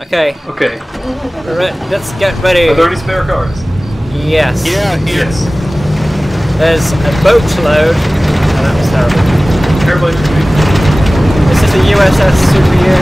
Okay, Okay. re let's get ready. Are there any spare cars? Yes. Yeah, here. Yes. There's a boatload. Oh, that was terrible. Airplane for me. This is the USS Super U.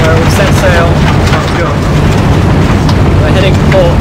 Where we set sail. Let's go. We're heading to port.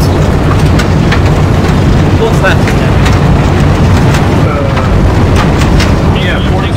Port's left, isn't it? Uh, yeah, 40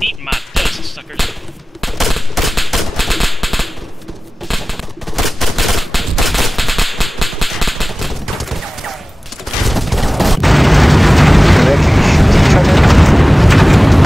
Eat my dust, suckers.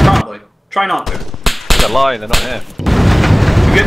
Probably. Try not to. They're lying, they're not here. You get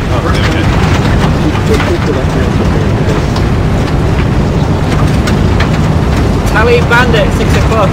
Tally Bandit, 6 o'clock.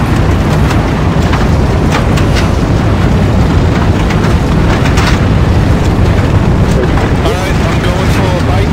Alright, I'm going for a bike.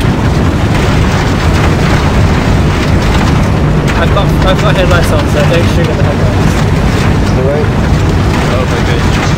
I've got, I've got headlights on, so don't shoot at the headlights. Oh my god, just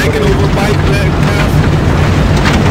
Taking over bike there.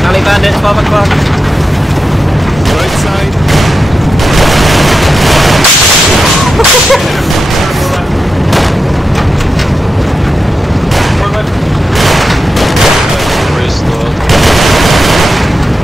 Tally Bandit, 12 o'clock. Right side.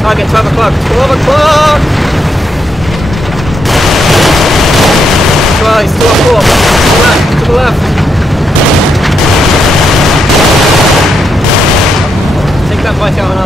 Target 12 o'clock. 12 o'clock! Well, he's still up 4. To the left, to the left. Take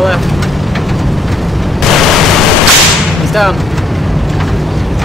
that bike out on our left. He's down.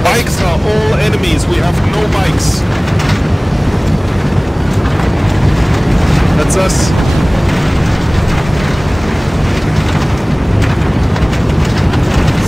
Bikes are all enemies, we have no bikes. That's us.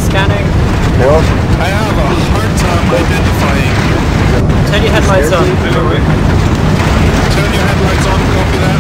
Scanning. I have a hard time identifying you. Turn your headlights on. Turn your headlights on, copy that.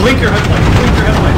Blink your headlight. Blink your headlight.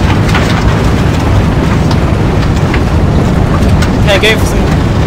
Okay, go for some.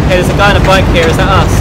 Hey, there's a guy on a bike here. Is that us?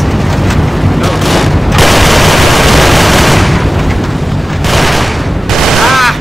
Ah!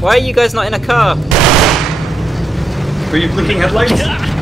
Why are you guys not in a car? Are you blinking headlights?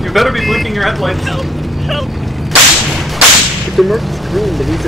You better be blinking your headlights. Help! Help!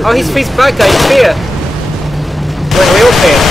Oh, he's he's bad guy. He's FIA. Wait, are we all FIA?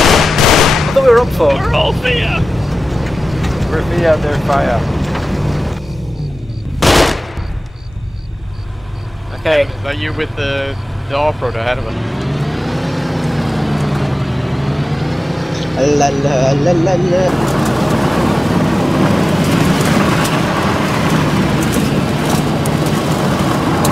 I thought we were OPFOR. We're all FIA! We're via their fire. Okay. Are you with the the off-road ahead of us? La la la la la.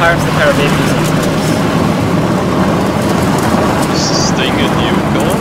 Pirates, of the Caribbean music. Is the a new gun?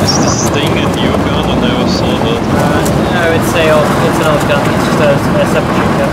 Is the a new gun? I never saw that. Uh, no, it's a old, it's an old gun. It's just a, a submachine gun.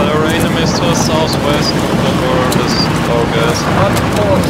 Are there enemies to the southwest or this our guys? On port,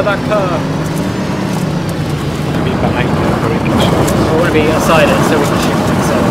Follow that behind you, very good. I want to be inside it so we can shoot from inside.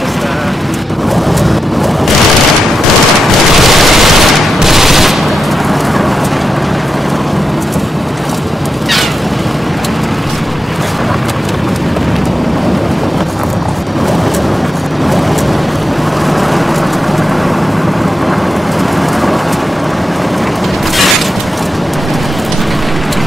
Just that.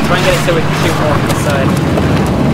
Try and get it so we can shoot more from the side.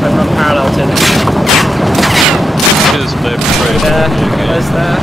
But run parallel to them. Here's my friend. There, there's there.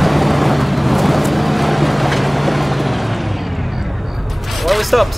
Why we stopped?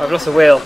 I've lost a wheel.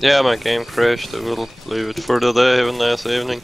Yeah, my game crashed. I will leave it for the day. Have a nice evening.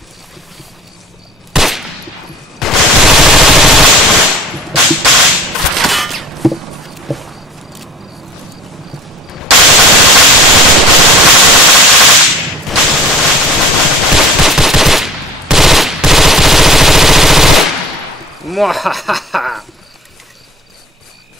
I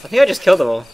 think I just killed them all.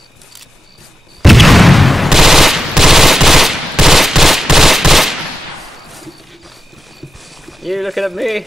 You looking at me?